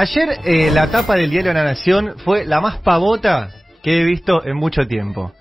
ayer eh, la tapa del diario La Nación fue la más pavota que he visto en mucho tiempo.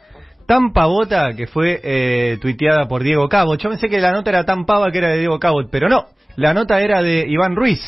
Tan pavota que fue eh, tuiteada por Diego Cabot. Yo pensé que la nota era tan pava que era de Diego Cabot, pero no. La nota era de Iván Ruiz,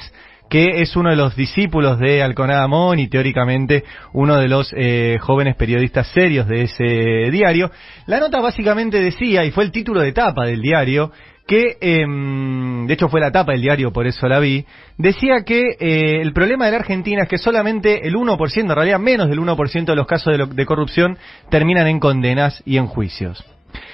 que es uno de los discípulos de Alconada Mon y teóricamente uno de los eh, jóvenes periodistas serios de ese diario. La nota básicamente decía, y fue el título de tapa del diario, que, em, de hecho fue la tapa del diario, por eso la vi, decía que eh, el problema de la Argentina es que solamente el 1%, en realidad menos del 1% de los casos de, corrupción terminan en condenas y en juicios.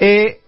Eh,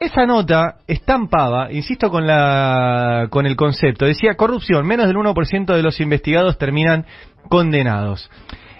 esa nota estampaba, insisto con, la, con el concepto, decía corrupción, menos del 1% de los investigados terminan condenados.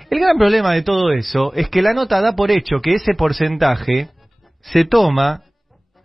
El gran problema de todo eso es que la nota da por hecho que ese porcentaje se toma,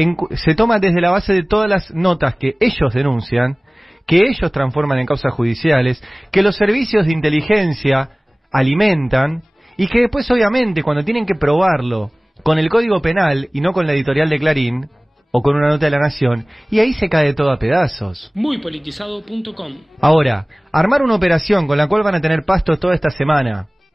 en se toma desde la base de todas las notas que ellos denuncian, que ellos transforman en causas judiciales, que los servicios de inteligencia alimentan y que después obviamente cuando tienen que probarlo con el Código Penal y no con la editorial de Clarín o con una nota de la Nación, y ahí se cae todo a pedazos. Muypolitizado.com Ahora, armar una operación con la cual van a tener pasto toda esta semana,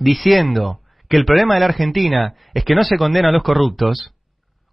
diciendo que el problema de la Argentina es que no se condena a los corruptos,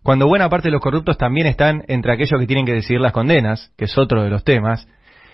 cuando buena parte de los corruptos también están entre aquellos que tienen que decidir las condenas, que es otro de los temas,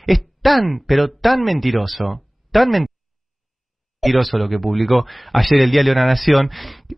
es tan, pero tan mentiroso, tan mentiroso lo que publicó ayer el diario La Nación.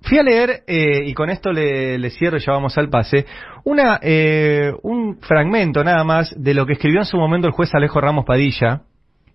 Fui a leer, eh, y con esto le, cierro y ya vamos al pase, una, eh, un fragmento nada más de lo que escribió en su momento el juez Alejo Ramos Padilla,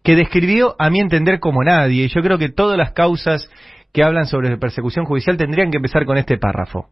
que describió a mi entender como nadie, y yo creo que todas las causas que hablan sobre persecución judicial tendrían que empezar con este párrafo.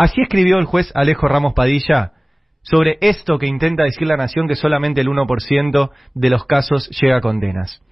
Así escribió el juez Alejo Ramos Padilla sobre esto que intenta decir la Nación que solamente el 1% de los casos llega a condenas.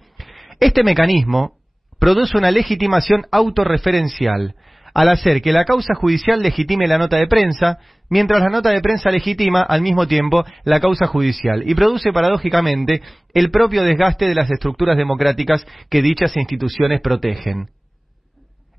Este mecanismo produce una legitimación autorreferencial al hacer que la causa judicial legitime la nota de prensa, mientras la nota de prensa legitima al mismo tiempo la causa judicial y produce paradójicamente el propio desgaste de las estructuras democráticas que dichas instituciones protegen.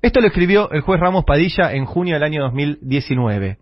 Esto lo escribió el juez Ramos Padilla en junio del año 2019.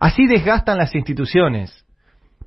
Así desgastan las instituciones,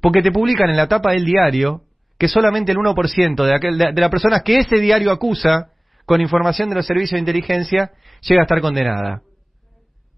porque te publican en la tapa del diario que solamente el 1% de, aquel, de, de las personas que ese diario acusa con información de los servicios de inteligencia llega a estar condenada.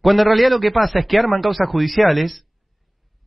Cuando en realidad lo que pasa es que arman causas judiciales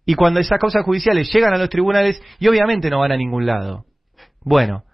y cuando esas causas judiciales llegan a los tribunales y obviamente no van a ningún lado. Bueno,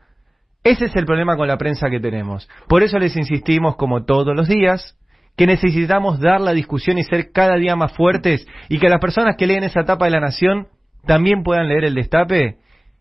ese es el problema con la prensa que tenemos. Por eso les insistimos, como todos los días, que necesitamos dar la discusión y ser cada día más fuertes y que las personas que leen esa etapa de la Nación también puedan leer el destape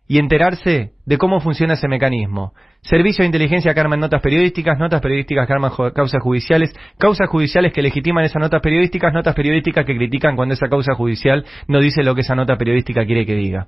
y enterarse de cómo funciona ese mecanismo. Servicio de inteligencia que arman notas periodísticas, notas periodísticas que arman causas judiciales, causas judiciales que legitiman esas notas periodísticas, notas periodísticas que critican cuando esa causa judicial no dice lo que esa nota periodística quiere que diga.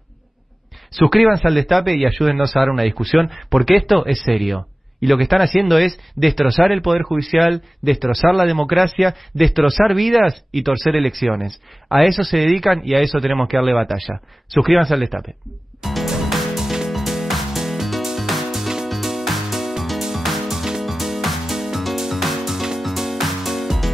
Suscríbanse al Destape y ayúdennos a dar una discusión, porque esto es serio. Y lo que están haciendo es destrozar el Poder Judicial, destrozar la democracia, destrozar vidas y torcer elecciones. A eso se dedican y a eso tenemos que darle batalla. Suscríbanse al Destape.